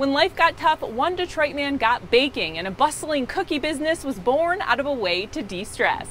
When life got tough, one Detroit man got baking, and a bustling cookie business was born out of a way to de stress.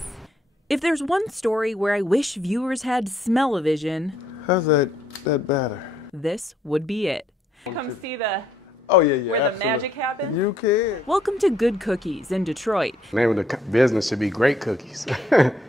If there's one story where I wish viewers had smell-o-vision, how's that, that batter? This would be it. Come see the Oh yeah, yeah. Where absolutely. the magic happens? You can. Welcome to Good Cookies in Detroit. The name of the business should be Great Cookies.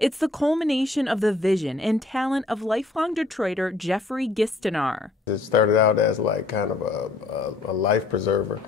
it's the culmination of the vision and talent of lifelong Detroiter Jeffrey Gisstennar. It started out as like kind of a, a, a life preserver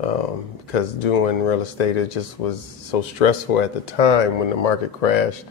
um, because doing real estate it just was so stressful at the time when the market crashed,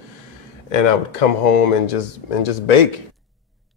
and I would come home and just and just bake.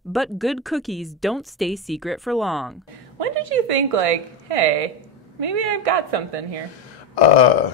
But good cookies don't stay secret for long. When did you think like, hey, maybe I've got something here? Uh,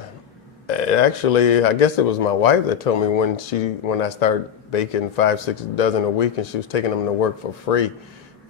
Uh, actually, I guess it was my wife that told me when she when I started baking five six dozen a week, and she was taking them to work for free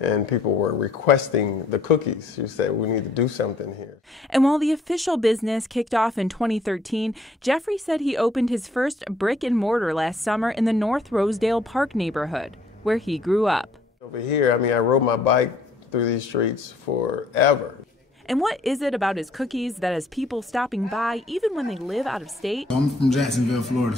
and people were requesting the cookies. She said, We need to do something here. And while the official business kicked off in 2013, Jeffrey said he opened his first brick and mortar last summer in the North Rosedale Park neighborhood, where he grew up. Over here, I mean, I rode my bike through these streets forever. And what is it about his cookies that has people stopping by even when they live out of state? I'm from Jacksonville, Florida,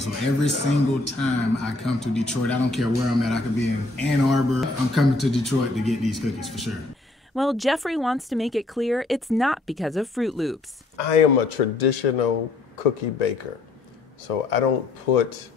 so every single time I come to Detroit, I don't care where I'm at, I could be in Ann Arbor, I'm coming to Detroit to get these cookies for sure. Well, Jeffrey wants to make it clear it's not because of Froot Loops. I am a traditional cookie baker, so I don't put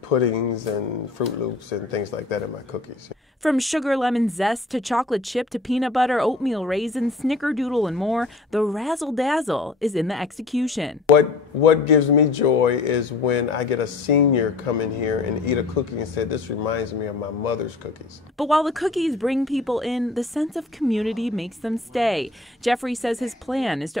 puddings and Froot Loops and things like that in my cookies. From sugar lemon zest to chocolate chip to peanut butter, oatmeal raisin, snickerdoodle, and more, the razzle dazzle is in the execution. What what gives me joy is when I get a senior come in here and eat a cookie and say, "This reminds me of my mother's cookies." But while the cookies bring people in, the sense of community makes them stay. Jeffrey says his plan is to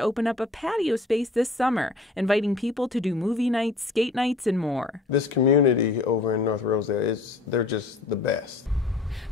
open up a patio space this summer, inviting people to do movie nights, skate nights, and more. This community over in North Rosedale is they're just the best.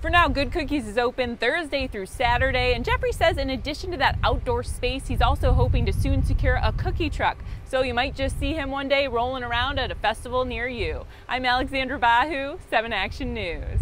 For now, Good Cookies is open Thursday through Saturday, and Jeffrey says in addition to that outdoor space, he's also hoping to soon secure a cookie truck. So you might just see him one day rolling around at a festival near you. I'm Alexandra Bahou, 7 Action News.